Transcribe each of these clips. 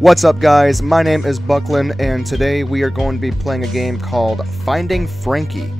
What's up guys, my name is Bucklin and today we are going to be playing a game called Finding Frankie.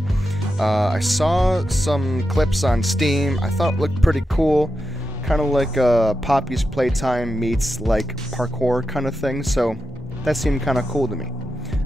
Uh, I saw some clips on Steam, I thought it looked pretty cool, kind of like uh, Poppy's Playtime meets like parkour kind of thing, so that seemed kind of cool to me.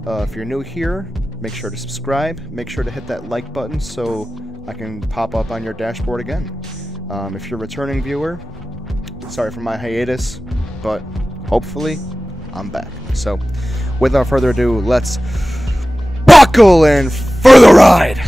Uh, if you're new here, make sure to subscribe, make sure to hit that like button so I can pop up on your dashboard again. Um, if you're a returning viewer, sorry for my hiatus, but hopefully I'm back. So, without further ado, let's buckle in for the ride!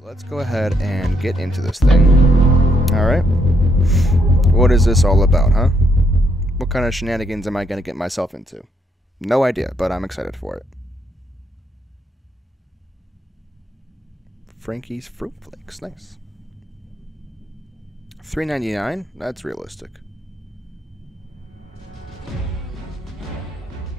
Let's go ahead and get into this thing. Alright. What is this all about, huh? What kind of shenanigans am I going to get myself into? No idea, but I'm excited for it. Frankie's Fruit Flakes. Nice. Three ninety nine. That's realistic.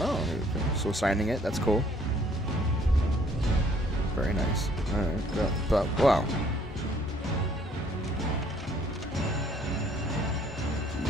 Oh, so signing it. That's cool. Very nice. All right, but, wow.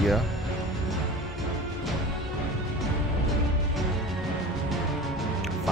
Yeah.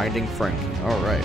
Finding Frankie. Alright.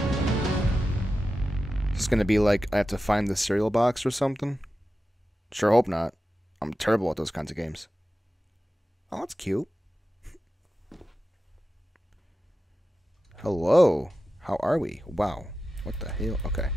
It's gonna be like I have to find the cereal box or something? Sure hope not. I'm terrible at those kinds of games. Oh, that's cute. Hello. How are we? Wow. What the hell? Okay.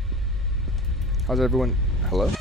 How's everyone? Hello? If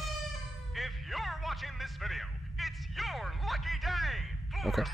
you're watching this video, it's your lucky day! Okay.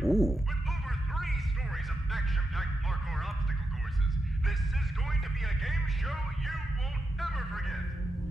Ooh. With over three stories of action-packed parkour obstacle courses, this is going to be a game show you won't ever forget.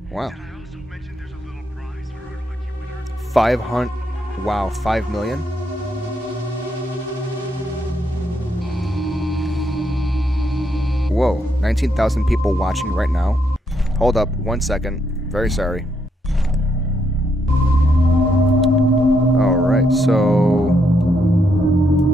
Wow. Did I also mention there's a little prize for our lucky winner? Five hundred. Wow. Five million. Whoa. Nineteen thousand people watching right now. Hold up. One second. Very sorry. All right. So,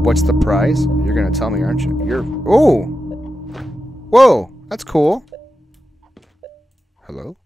what's the prize? You're gonna tell me, aren't you? You're. Oh. Whoa. That's cool. Hello.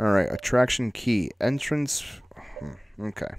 All right, attraction key entrance. hmm, Okay,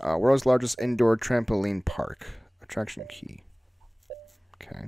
uh, world's largest indoor trampoline park. Attraction key. Okay.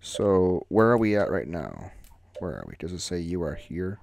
So where are we at right now? Where are we? Does it say you are here?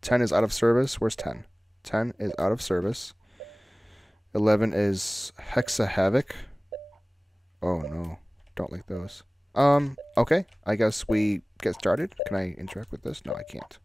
Ten is out of service. Where's ten? Ten is out of service. Eleven is Hexa Havoc. Oh no, don't like those. Um. Okay, I guess we get started. Can I interact with this? No, I can't.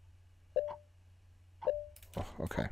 Oh, okay.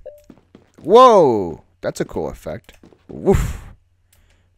Whoa! That's a cool effect. Woof!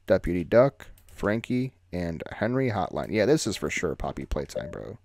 Deputy Duck, Frankie, and Henry Hotline. Yeah, this is for sure Poppy Playtime, bro.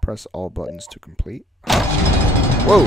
Press all buttons to complete. Whoa!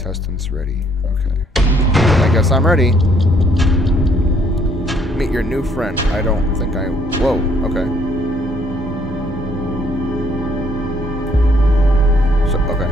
Contestants ready. Okay. I guess I'm ready. Meet your new friend. I don't think I... Whoa, okay. So, okay.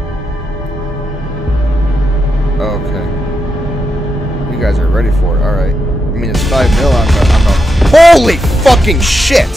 Okay. You guys are ready for it. Alright. I mean, it's 5 mil on the, on the... Holy fucking shit!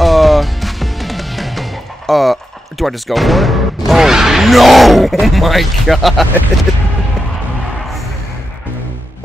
Uh... Uh... Do I just go for it? Oh, no! Oh my god!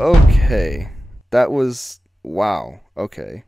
okay. That was... Wow. Okay.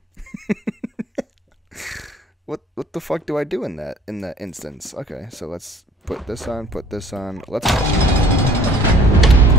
what what the fuck do I do in that in that instance? Okay, so let's put this on, put this on. Let's go.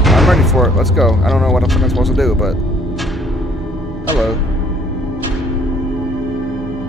I'm ready for it. Let's go. I don't know what fuck I'm supposed to do, but hello.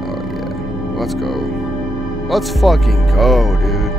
Oh yeah. Let's go. Let's fucking go, dude.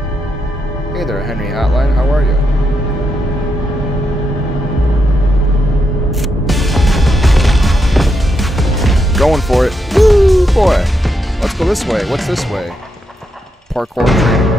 Hey there, Henry Hotline. How are you? Going for it. Woo, boy. Let's go this way. What's this way? Parkour training.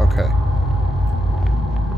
Okay.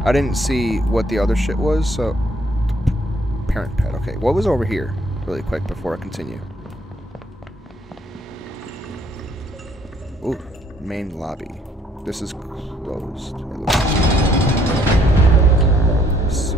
I didn't see what the other shit was, so... Parent pet. Okay, what was over here? Really quick before I continue. Ooh, main lobby. This is closed. It looks- S-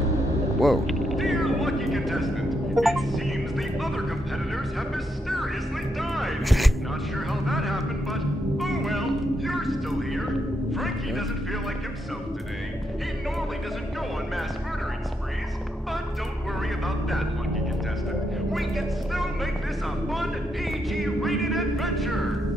Whoa. Dear lucky contestant, it seems the other competitors have mysteriously died. Not sure how that happened, but oh well, you're still here. Frankie doesn't feel like himself today. He normally doesn't go on mass murdering sprees, but don't worry about that, lucky contestant. We can still make this a fun, PG-rated adventure.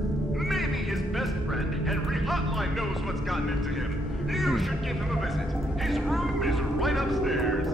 His best friend, Henry Hotline, knows what's gotten into him. You should give him a visit. His room is right upstairs.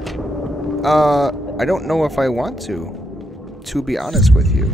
Uh, I don't know if I want to. To be honest with you.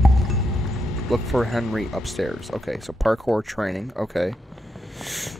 Look for Henry upstairs. Okay, so parkour training. Okay.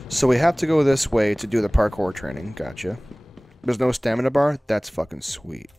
So we have to go this way to do the parkour training. Gotcha. There's no stamina bar? That's fucking sweet.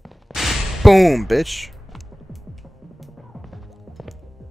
Boom, bitch.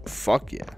Fuck yeah.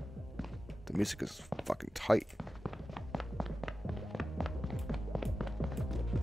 Music is fucking tight.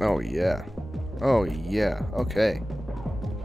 Oh yeah. Oh yeah. Okay.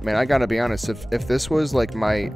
Man, I gotta be honest. If if this was like my,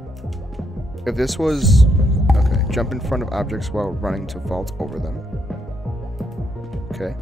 if this was, okay, jump in front of objects while running to vault over them. Okay.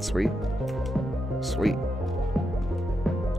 Sweet. Sweet.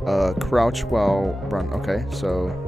Uh, crouch while run. Okay, so.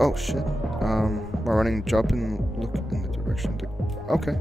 Oh shit. Um, while running, jump and look in the direction to. Okay.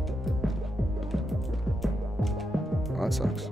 Oh, that sucks.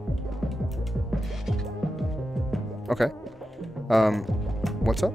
Okay. Um, what's up?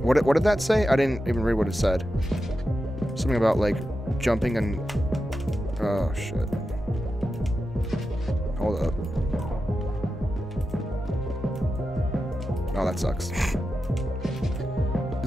What what did that say? I didn't even read what it said. Something about like jumping and. Oh shit. Hold up. Oh, that sucks.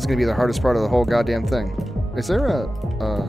is gonna be the hardest part of the whole goddamn thing. Is there a uh?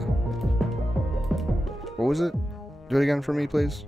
What was it? Do it again for me, please.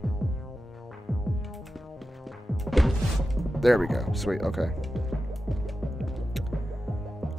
There we go. Sweet. Okay.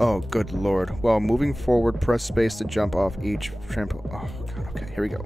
Oh, good lord. Well, moving forward, press space to jump off each trampoline. Oh, god. Okay, here we go.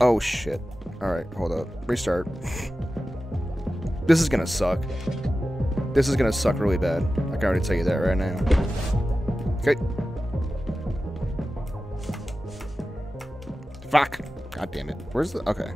Oh, shit. Alright, hold up. Restart. this is gonna suck. This is gonna suck really bad. I can already tell you that right now. Okay. Fuck. God damn it. Where's the... Okay.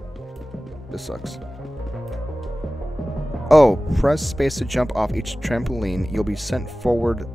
This sucks. Oh, press space to jump off each trampoline. You'll be sent forward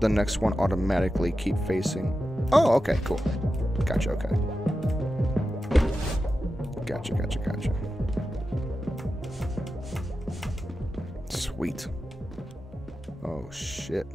the next one automatically. Keep facing. Oh, okay, cool. Gotcha, okay. Gotcha, gotcha, gotcha. Sweet. Oh, shit.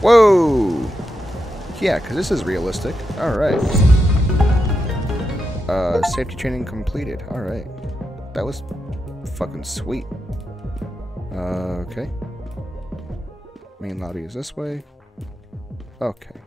Whoa! Yeah, because this is realistic. Alright. Uh, safety training completed. Alright. That was fucking sweet. Uh, okay. Main lobby is this way. Okay.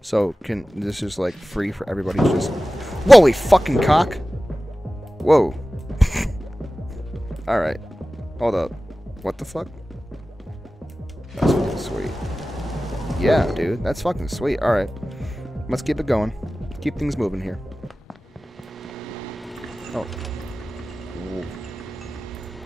So, can this is like free for everybody to just... Holy fucking cock! Whoa. Alright. Hold up. What the fuck? That's fucking sweet. Yeah, dude. That's fucking sweet. Alright. Let's keep it going. Keep things moving here. Oh. Ooh.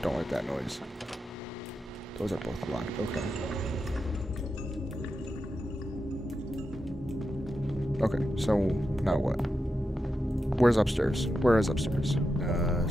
Don't like that noise. Those are both locked. Okay. Okay, so now what? Where's upstairs? Where is upstairs? Uh,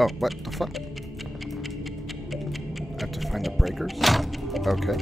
Oh, what the fuck? I have to find the breakers? Okay.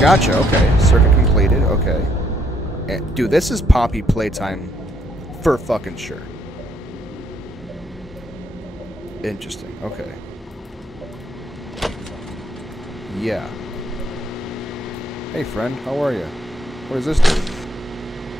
Gotcha, okay. Circuit completed, okay. And, dude, this is Poppy playtime for fucking sure. Interesting, okay. Yeah. Hey, friend, how are you? What does this do?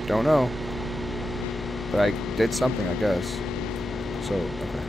Don't know. But I did something, I guess. So, okay.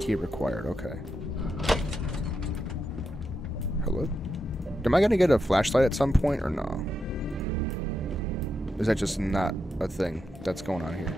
Key required, okay. Hello? Am I gonna get a flashlight at some point or no? Is that just not a thing that's going on here?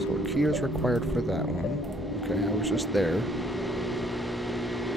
So a key is required for that one. Okay, I was just there.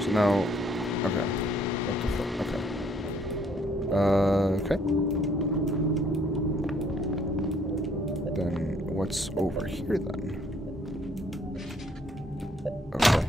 So now, okay. What the fuck? Okay. Uh, okay. Then what's over here then? Okay.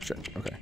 Shit, okay.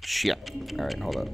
Shit. Alright, hold up.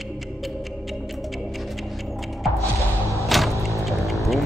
Boom.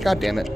God damn it.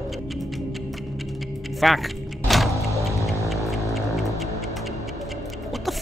Fuck.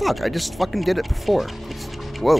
I just fucking did it before. Whoa.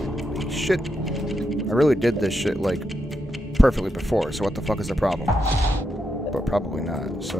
Shit. I really did this shit, like, perfectly before, so what the fuck is the problem? But probably not, so...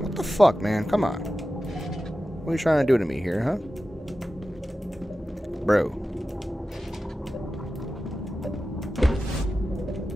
What the fuck, man? Come on. What are you trying to do to me here, huh? Bro.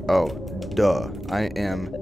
Oh, duh. I am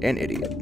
an idiot.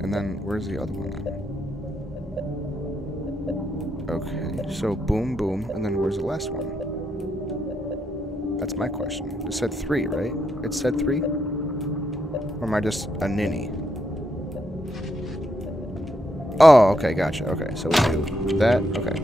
And then, where's the other one then? Okay, so boom, boom, and then where's the last one? That's my question. It said three, right? It said three? Or am I just a ninny? Oh, okay, gotcha. Okay, so we do that. Okay.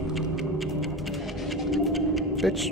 Bitch.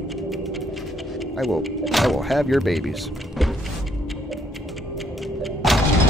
I will I will have your babies.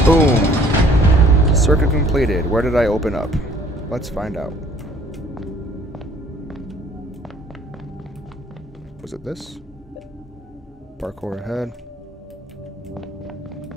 Boom. Circuit completed. Where did I open up? Let's find out. Was it this? Parkour ahead.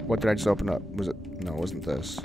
What did I just open up? Was it? No, it wasn't this.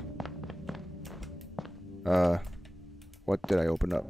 Uh, what did I open up?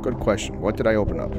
Good question. What did I open up?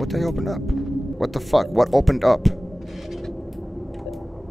What did I open up? What the fuck? What opened up?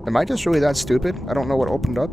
Am I just really that stupid? I don't know what opened up?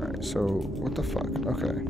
Alright, so, what the fuck? Okay.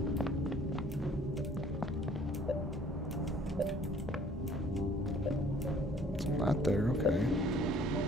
There, okay.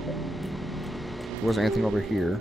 There wasn't anything over here.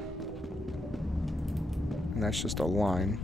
And that's just a line.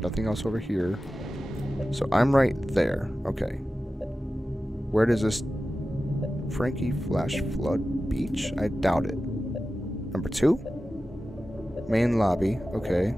Nothing else over here. So I'm right there. Okay. Where does this Frankie Flash Flood Beach? I doubt it. Number two? Main lobby. Okay.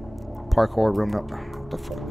Parkour room. What the fuck?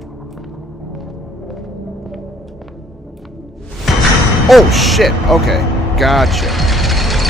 Oh shit. Okay. Gotcha.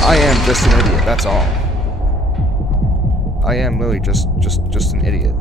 I am just an idiot. That's all. I am really just just just an idiot.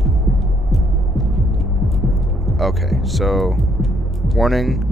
Okay, so warning,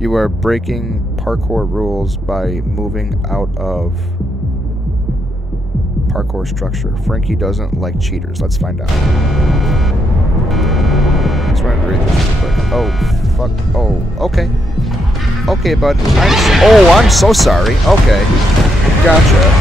you are breaking parkour rules by moving out of parkour structure. Frankie doesn't like cheaters. Let's find out. Let's run and read this real quick. Oh, fuck. Oh, okay. Okay, bud. I'm so oh, I'm so sorry. Okay. Gotcha.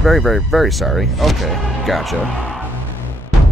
Very, very, very sorry. Okay. Gotcha. I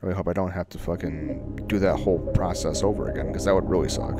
really hope I don't have to fucking do that whole process over again, because that would really suck.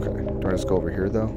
Okay. Do I just go over here, though?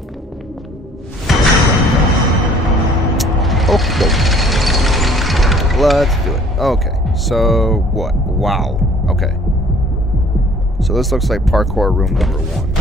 Okay. Let's do it. Okay. So, what? Wow. Okay. So this looks like parkour room number one.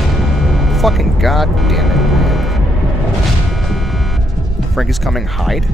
Fucking god damn it, man. Frankie's coming. Hide?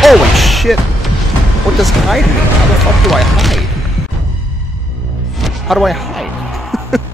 Holy shit! What does hide mean? How the fuck do I hide? How do I hide?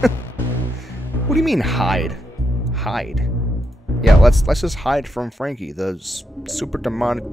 what do you mean hide? Hide. Yeah, let's let's just hide from Frankie, the super demonic,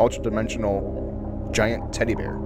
ultra dimensional giant teddy bear.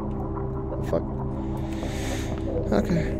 Fuck. Okay.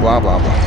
Blah blah blah.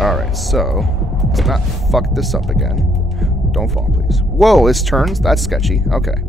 Alright, so let's not fuck this up again. Don't fall, please. Whoa, this turns? That's sketchy. Okay.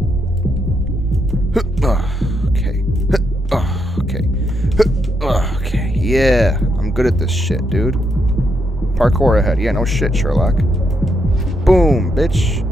Okay. Okay. Okay. Yeah. I'm good at this shit, dude. Parkour ahead. Yeah, no shit, Sherlock. Boom, bitch.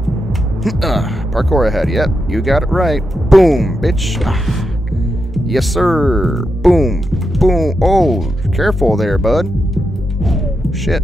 Uh, parkour ahead. Yep, you got it right. Boom, bitch. Ah. Yes, sir. Boom. Boom. Oh, careful there, bud. Shit.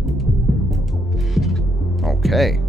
Okay.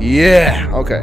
Yeah. Okay.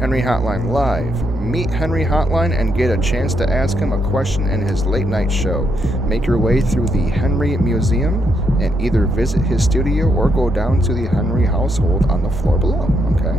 Henry Hotline Live. Meet Henry Hotline and get a chance to ask him a question in his late night show. Make your way through the Henry Museum and either visit his studio or go down to the Henry household on the floor below. Okay.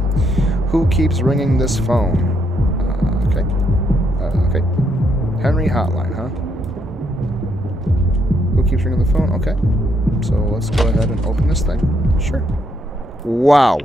Who keeps ringing this phone? Uh, okay. Uh, okay. Henry Hotline, huh? Who keeps ringing the phone? Okay. So let's go ahead and open this thing. Sure. Wow.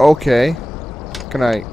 Okay. Can I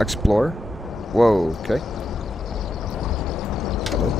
explore? Whoa, okay. Hello.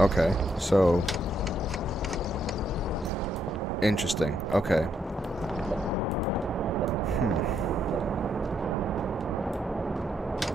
Okay, so interesting. Okay. Hmm.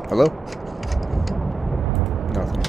Hello? Nothing.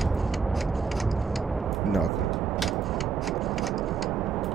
Nothing.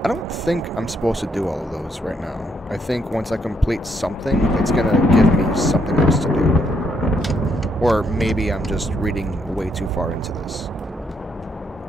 I don't think I'm supposed to do all of those right now. I think once I complete something, it's gonna give me something else to do. Or maybe I'm just reading way too far into this.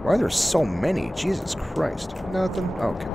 Why are there so many? Jesus Christ. Nothing? Okay.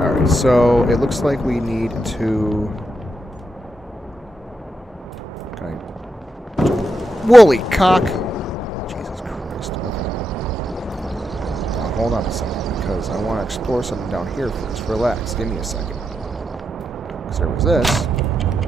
Alright, so it looks like we need to... Can I... Woolly cock! Jesus Christ. Okay. Now, hold on a second, because I want to explore something down here first. Relax. Give me a second. Because there was this.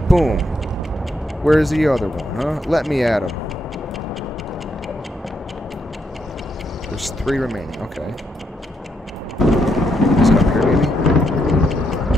Boom. Where's the other one, huh? Let me at him. There's three remaining. Okay. It up here, maybe?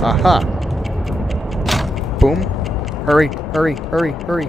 Aha! Boom. Hurry, hurry, hurry, hurry.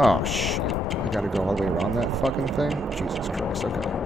Oh, shit. I gotta go all the way around that fucking thing? Jesus Christ, okay.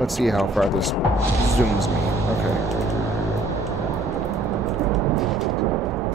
Let's see how far this zooms me. Okay.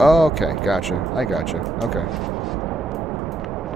Okay, gotcha. I gotcha. Okay.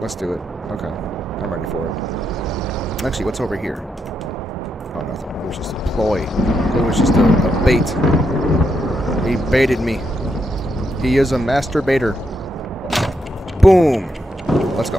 Let's do it. Okay. I'm ready for it. Actually, what's over here? Oh, nothing. It was just a ploy. It was just a, a bait. He baited me. He is a masturbator. Boom. Let's go.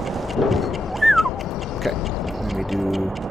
Okay. Let me do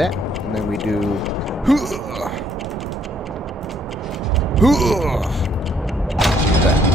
that. And then we do.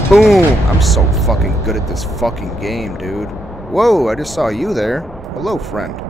Boom. I'm so fucking good at this fucking game, dude. Whoa, I just saw you there. Hello, friend.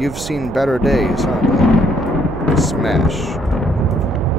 You've seen better days, huh? Smash.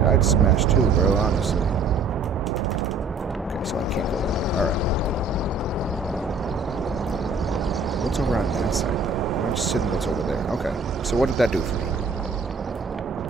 I'd smash too, bro, honestly. Okay, so I can't go there. Alright. What's over on that side, in what's over there. Okay. So what did that do for me?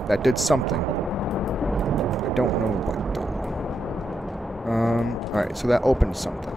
That did something. I don't know what, though. Um, alright, so that opened something.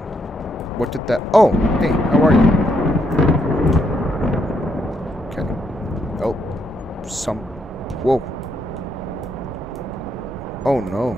What did that... Oh, hey, how are you? Okay. Oh, some... Whoa. Oh, no.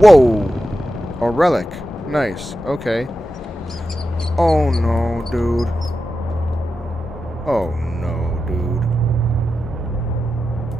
Whoa! A relic. Nice. Okay. Oh, no, dude. Oh, no, dude.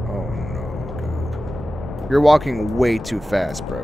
Oh, no, dude. You're walking way too fast, bro.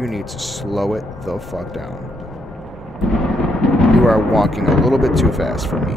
You need to slow it the fuck down. You are walking a little bit too fast for me.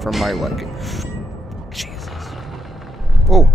For my liking. Jesus. Oh.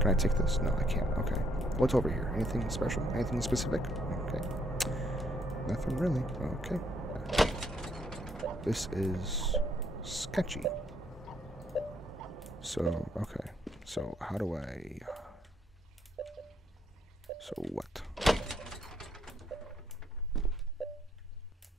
Can I take this? No, I can't. Okay. What's over here? Anything special? Anything specific? Okay. Nothing really. Okay. This is sketchy. So, okay. So, how do I... Uh, so, what?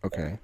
Okay.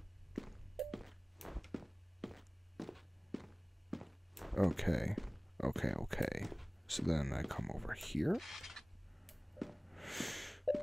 Okay. Okay, okay. So then I come over here.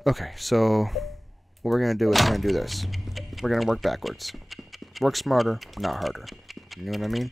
Okay, so what we're going to do is we're going to do this. We're going to work backwards. Work smarter, not harder. You know what I mean?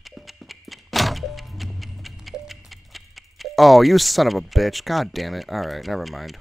Oh, you son of a bitch. God damn it. Alright, never mind.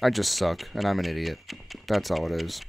I just suck, and I'm an idiot. That's all it is.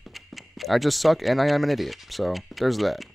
I just suck, and I am an idiot. So, there's that.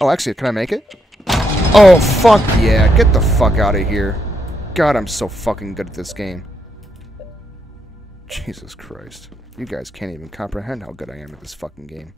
Oh, actually, can I make it? Oh, fuck yeah. Get the fuck out of here. God, I'm so fucking good at this game. Jesus Christ. You guys can't even comprehend how good I am at this fucking game.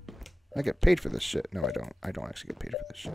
I get paid for this shit. No, I don't. I don't actually get paid for this shit.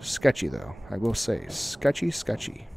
Sketchy, though. I will say. Sketchy, sketchy.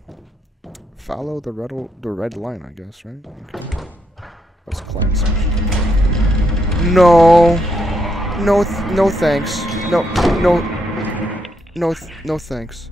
Follow the red, the red line, I guess, right? Okay. Let's climb some No. No, th no thanks. No, no. No, th no thanks.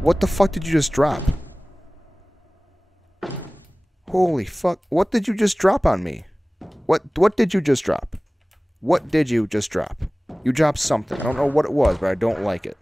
What the fuck did you just drop? Holy fuck. What did you just drop on me? What what did you just drop? What did you just drop? You dropped something. I don't know what it was, but I don't like it.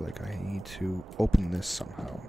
Like I need to open this somehow.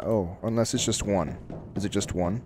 Oh, unless it's just one. Is it just one?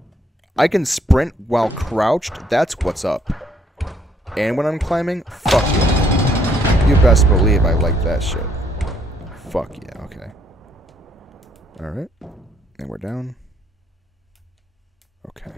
I can sprint while crouched? That's what's up. And when I'm climbing? Fuck you. You best believe I like that shit. Fuck yeah, okay. Alright. And we're down. Okay.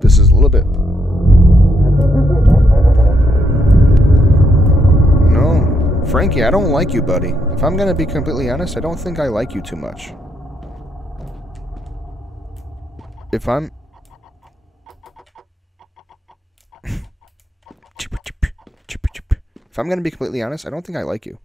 This is a little bit... No. Frankie, I don't like you, buddy. If I'm gonna be completely honest, I don't think I like you too much. If I'm... if I'm gonna be completely honest, I don't think I like you.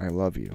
I love you.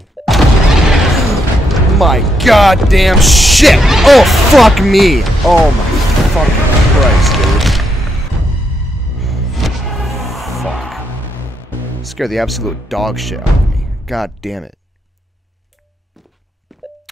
my goddamn shit! Oh, fuck me! Oh my fucking Christ, dude. Scared the absolute dog shit out of me. God damn it.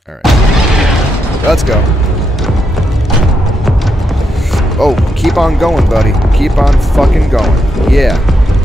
Alright. Let's go. Oh, keep on going, buddy. Keep on fucking going. Yeah.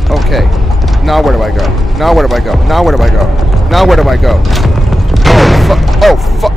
Okay. Now where do I go? Now where do I go? Now where do I go? Now where do I go? Oh, fuck. Oh, fuck.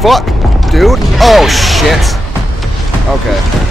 Fuck, dude. Oh, shit. Okay.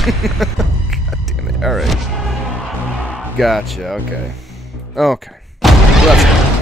God damn it. Alright. Gotcha, okay. Okay. Let's go.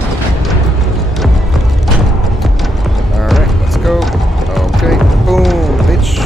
Alright, let's go. Okay. Boom, bitch.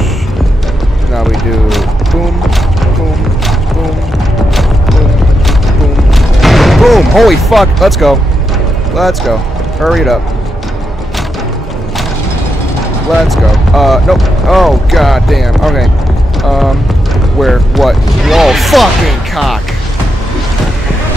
Now we do boom, boom, boom, boom, boom, boom. Holy fuck. Let's go. Let's go. Hurry it up. Let's go. Uh, nope. Oh, god damn. Okay. Um, where? What? Whoa, fucking cock.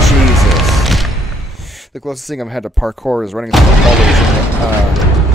Jesus. The closest thing I've had to parkour is running through the hallways in the, uh,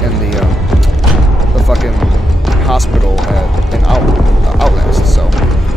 in the, um, the fucking hospital at, in Out, uh, Outlast, so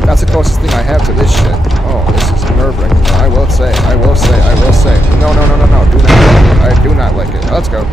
that's the closest thing I have to this shit. Oh, this is nerve-wracking. I will say, I will say, I will say. No, no, no, no, no. Do not like it. I do not like it. Let's go.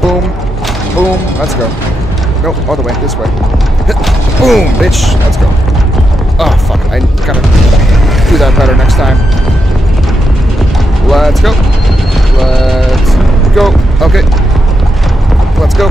Boom. Boom. Let's go. Nope, all the way. This way. Boom, bitch. Let's go. Oh, fuck. I gotta do that better next time. Let's go. Let's go. Okay. Let's go.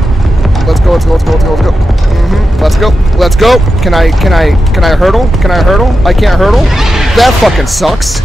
Let's go. Let's go. Let's go. Let's go. Let's go. Mm-hmm. Let's go. Let's go. Can I? Can I? Can I hurdle? Can I hurdle? I can't hurdle. That fucking sucks.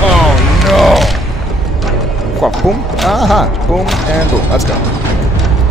Oh no. Boom. Aha. Boom and boom. Let's go.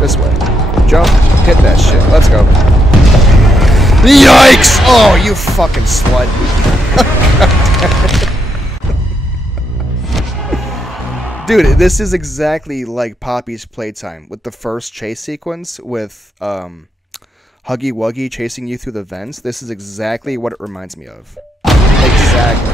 This way. Jump. Hit that shit. Let's go. Yikes! Oh, you fucking slut. Dude, this is exactly like Poppy's playtime with the first chase sequence with um, Huggy Wuggy chasing you through the vents. This is exactly what it reminds me of. Exactly.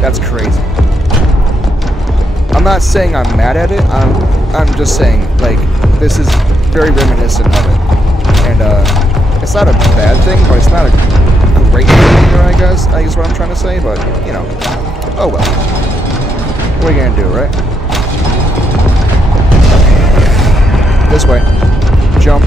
That's crazy. I'm not saying I'm mad at it. I'm I'm just saying like this is very reminiscent of it, and uh, it's not a bad thing, but it's not a great thing either. I guess I guess what I'm trying to say, but you know, oh well. What are you gonna do, right? This way. Jump.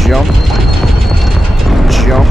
Jump. Jump.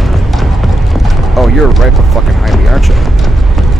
Oh, you're right the fucking behind me, aren't you?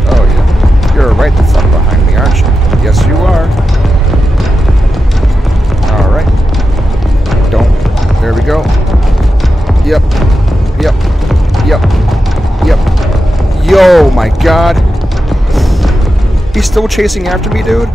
Oh, yeah. You're right the fuck behind me, aren't you? Yes, you are. All right. Don't. There we go. Yep. Yep. Yep. Yep. Yo, my God. He's still chasing after me, dude?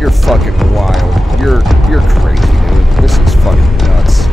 You're fucking wild. You're, you're crazy, dude. This is fucking nuts.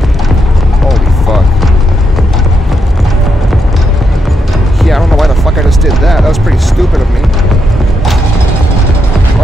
Holy fuck. Yeah, I don't know why the fuck I just did that. That was pretty stupid of me.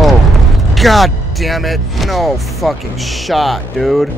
Oh, god damn it. No fucking shot, dude.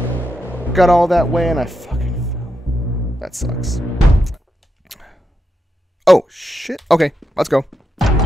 Got all that way and I fucking fell. That sucks. Oh, shit. Okay, let's go. I'm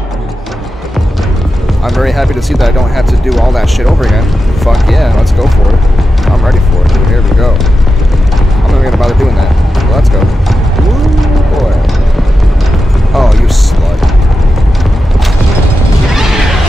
very happy to see that I don't have to do all that shit over again. Fuck yeah, let's go for it. I'm ready for it. Here we go. I'm not gonna bother doing that. let's go. Woo, boy. Oh, you slut.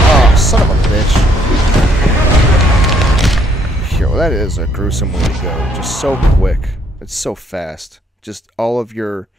Oh, son of a bitch. Yo, that is a gruesome way to go. Just so quick. It's so fast. Just all of your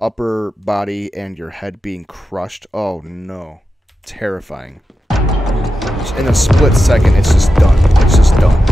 upper body and your head being crushed. Oh no. Terrifying. In a split second, it's just done. It's just done.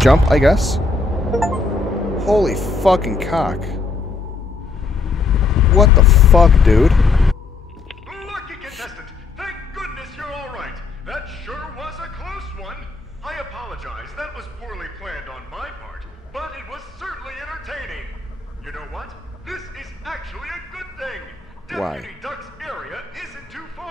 Jump, I guess. Holy fucking cock. What the fuck, dude?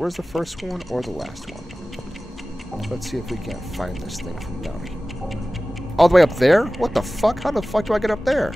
Where's the first one or the last one? Let's see if we can't find this thing from down here. All the way up there? What the fuck? How the fuck do I get up there?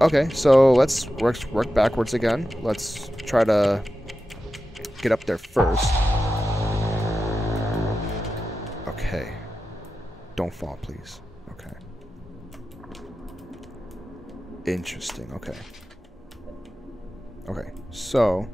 Okay, so let's work, work backwards again. Let's try to get up there first. Okay. Don't fall, please. Okay. Interesting, okay. Okay, so...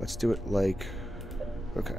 Let's do it like... Okay.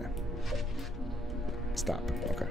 Stop, okay.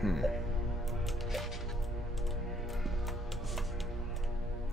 Hmm.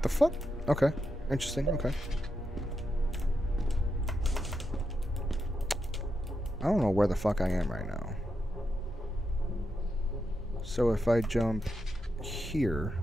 The fuck? Okay. Interesting, okay. I don't know where the fuck I am right now. So if I jump here...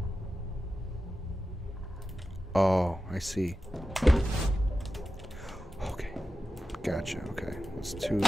Oh, I see. Gotcha, okay. Let's do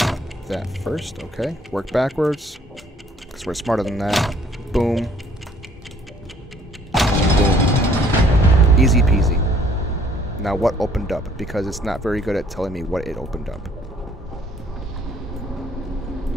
that first, okay. Work backwards. Because we're smarter than that. Boom. Boom. Easy peasy. Now what opened up? Because it's not very good at telling me what it opened up.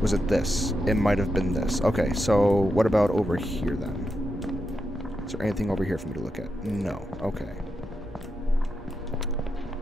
Was it this? It might have been this. Okay, so what about over here then? Is there anything over here for me to look at? No. Okay.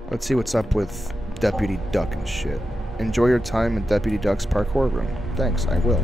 Let's see what's up with Deputy Duck and shit. Enjoy your time in Deputy Duck's parkour room. Thanks, I will.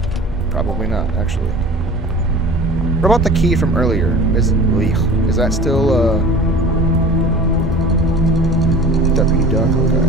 Probably not, actually. What about the key from earlier? Is is that still uh Deputy Duck? Okay.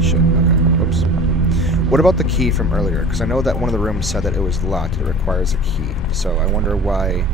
Shit, okay. Oops. What about the key from earlier? Because I know that one of the rooms said that it was locked. It requires a key. So I wonder why...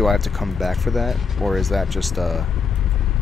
Do I have to come back for that? Or is that just, uh...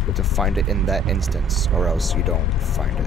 You have to find it in that instance, or else you don't find it.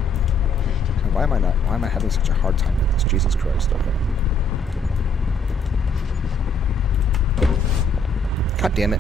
Why am I not... Why am I having such a hard time with this? Jesus Christ, okay. God damn it.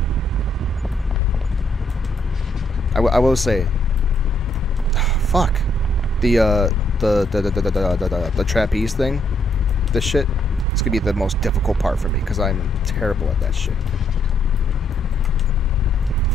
I, I will say... Fuck. The, uh... The, the, the, the, the, the, the, the trapeze thing. This shit. It's gonna be the most difficult part for me, because I'm terrible at that shit.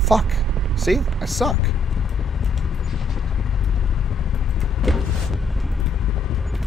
Fuck. See? I suck.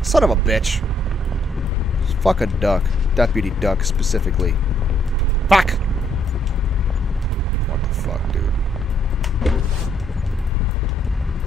Son of a bitch. Fuck a duck. Deputy Duck, specifically. Fuck! What the fuck, dude?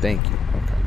Thank you. Okay.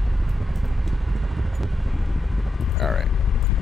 Alright.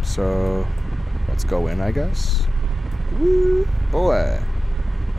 So, let's go in, I guess. Woo! Boy.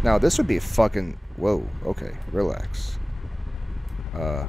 Now, this would be fucking... Whoa. Okay. Relax. Uh...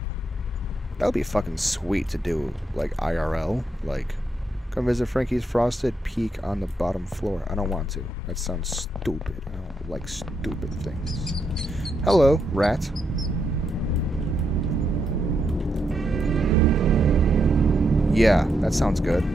That would be fucking sweet to do, like, IRL. Like, come visit Frankie's Frosted Peak on the bottom floor. I don't want to. That sounds stupid. I don't like stupid things. Hello, rat. Yeah, that sounds good.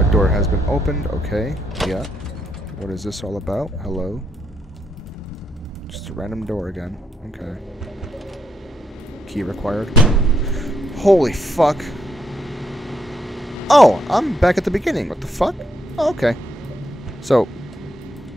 A door has been opened. Okay, yeah. What is this all about? Hello. Just a random door again. Okay. Key required. Holy fuck. Oh, I'm back at the beginning. What the fuck? Oh, okay. So,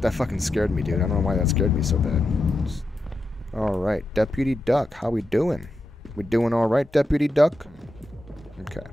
that fucking scared me, dude. I don't know why that scared me so bad. Alright, Deputy Duck, how we doing? We doing alright, Deputy Duck? Okay.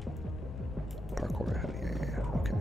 Parkour ahead, yeah, yeah, okay.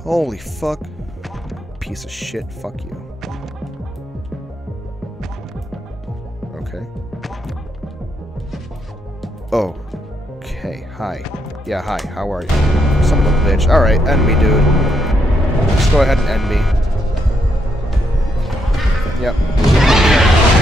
Holy fuck. Piece of shit, fuck you. Okay. Oh. Okay, hi. Yeah, hi, how are you? Son of a bitch. Alright, end me, dude. Just go ahead and end me. Yep.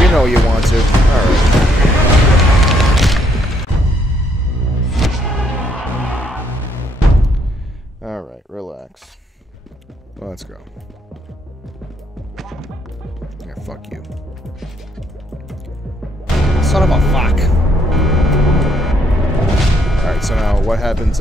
You know you want to. Alright.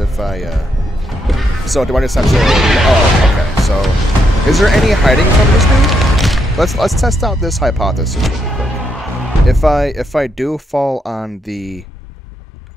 If I, uh... So do I just have to... Oh, okay, so... Is there any hiding from this dude? Let's let's test out this hypothesis really quick. If I if I do fall on the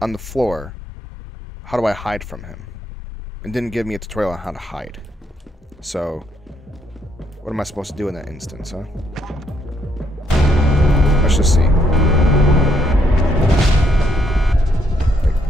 on the floor, how do I hide from him? It didn't give me a tutorial on how to hide. So, what am I supposed to do in that instance, huh? Let's just see.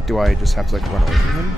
Do I just have to like run away from him?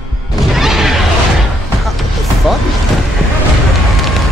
How, what the fuck?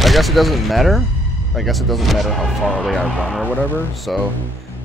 I guess it doesn't matter. I guess it doesn't matter how far away I run or whatever. So,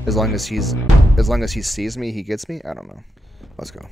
as long as he's, as long as he sees me, he gets me. I don't know. Let's go.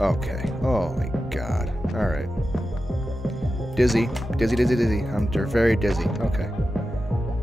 Okay. Oh my god. Alright. Dizzy. Dizzy, dizzy, dizzy. I'm very dizzy. Okay.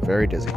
Very dizzy.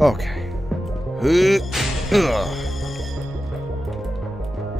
Okay.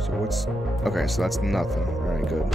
So what's... Okay, so that's nothing. Alright, good.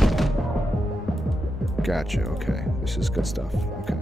Gotcha, okay. This is good stuff. Okay.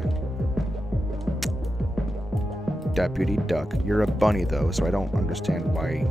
Deputy Duck. You're a bunny, though, so I don't understand why...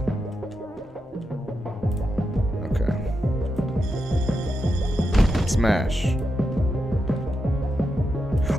Smash.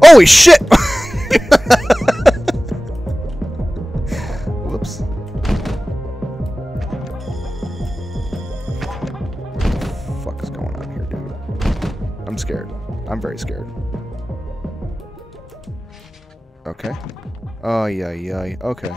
Holy shit! Whoops. What the fuck is going on here, dude? I'm scared. I'm very scared. Okay. Oh, yeah, yeah. Okay.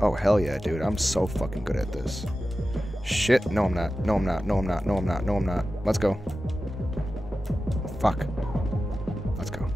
Oh, hell yeah, dude. I'm so fucking good at this. Shit. No, I'm not. No, I'm not. No, I'm not. No, I'm not. No, I'm not. Let's go. Fuck. Let's go.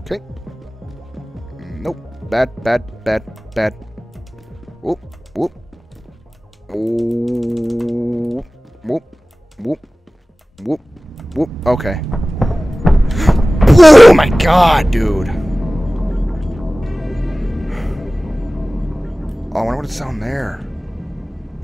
Okay. Nope. Bad, bad, bad, bad. Whoop, whoop. Oh. Whoop, whoop, whoop, whoop. Okay. Oh my god, dude. Oh, I wonder what's down there.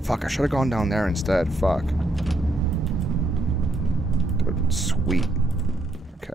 Fuck, I should have gone down there instead. Fuck. Sweet. Okay.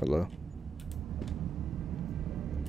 Hello?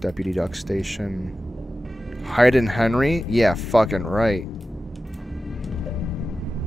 Deputy Duck Station. Hayden Henry? Yeah, fucking right.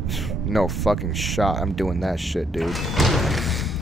No fucking shot. I'm doing that shit, dude.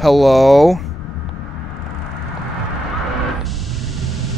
Hello?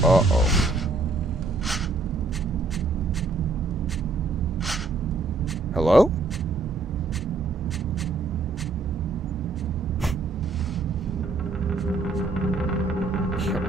Uh-oh. Hello?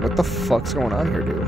what the fuck's going on here, dude?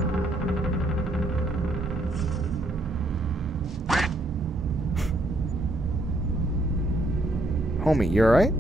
Homie, you alright?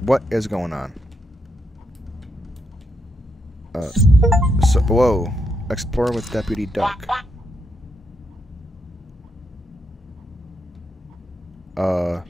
What is going on? Uh, so, whoa. Explore with Deputy Duck. Uh...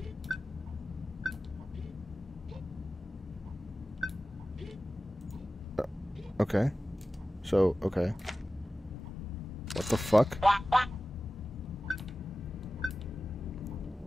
Okay. So, okay. What the fuck?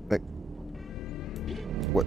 Like, what,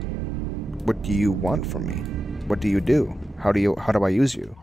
what do you want from me? What do you do? How do you, how do I use you?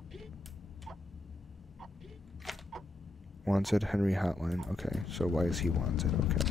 Wanted Henry Hotline. Okay, so why is he wanted? Okay.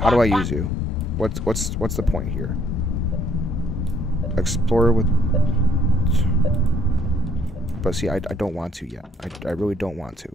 How do I use you? What's, what's, what's the point here? Explore with... But see, I, I don't want to yet. I, I really don't want to.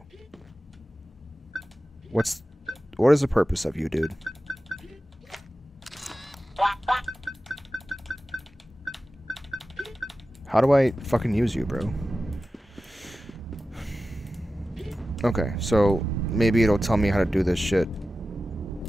What's... What is the purpose of you, dude? How do I fucking use you, bro? Okay, so maybe it'll tell me how to do this shit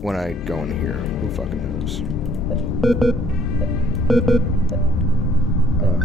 when I go in here. Who fucking knows? Uh...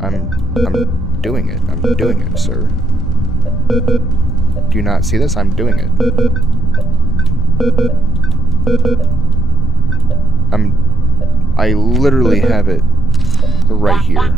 I'm I'm doing it. I'm doing it, sir. Do you not see this? I'm doing it. I'm I literally have it right here.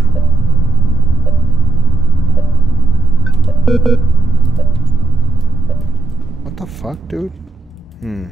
Fuck, dude? Hmm.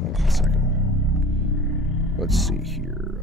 Hold on a second. Let's see here.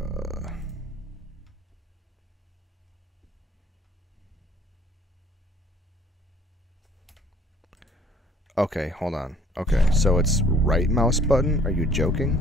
Okay, hold on. Okay, so it's right mouse button? Are you joking?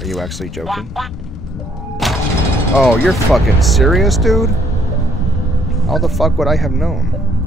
Are you actually joking? Oh, you're fucking serious, dude? How the fuck would I have known?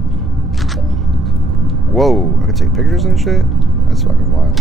Whoa, I can take pictures and shit? That's fucking wild.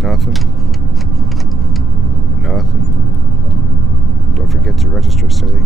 Nothing. Nothing. Don't forget to register, silly.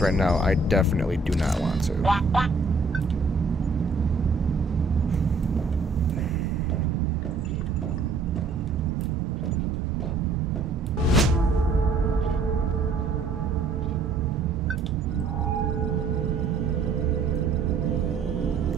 Right now, I definitely do not want to.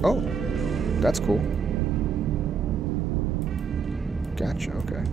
Oh, that's cool. Gotcha. Okay.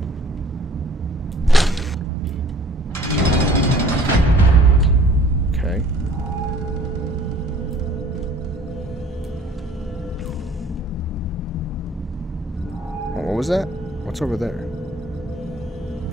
What's over there?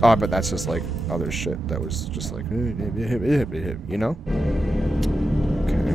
Oh, but that's just like other shit that was just like, eh, eh, eh, you know? Okay.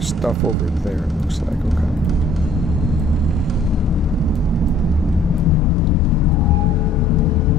Stuff over there, looks like. Okay.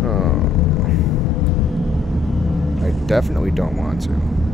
Oh. I definitely don't want to.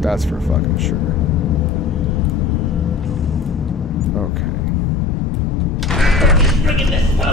That's for fucking sure. Okay.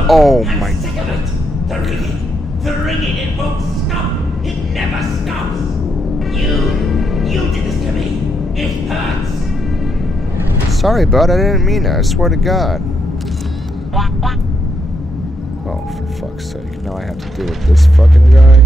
Oh my- it. The ringing, the ringing, it won't stop. It never stops. You, you did this to me. It hurts. Sorry, bud. I didn't mean it. I swear to God. Oh, for fuck's sake. Now I have to deal with this fucking guy.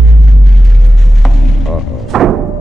Uh-oh.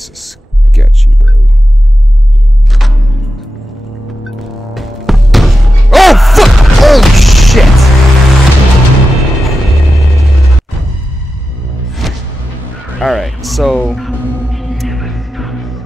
This is sketcy, bro. Oh, fuck! Holy shit! Alright, so...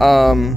Um,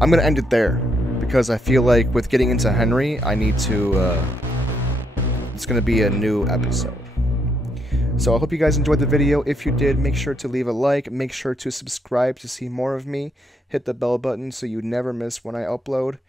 I'm gonna end it there. Because I feel like with getting into Henry, I need to, uh... It's gonna be a new episode. So I hope you guys enjoyed the video. If you did, make sure to leave a like. Make sure to subscribe to see more of me. Hit the bell button so you never miss when I upload.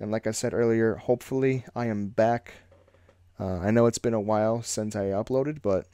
And like I said earlier, hopefully I am back. Uh, I know it's been a while since I uploaded, but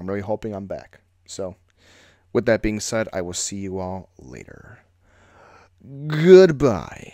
I'm really hoping I'm back. So with that being said, I will see you all later. Goodbye.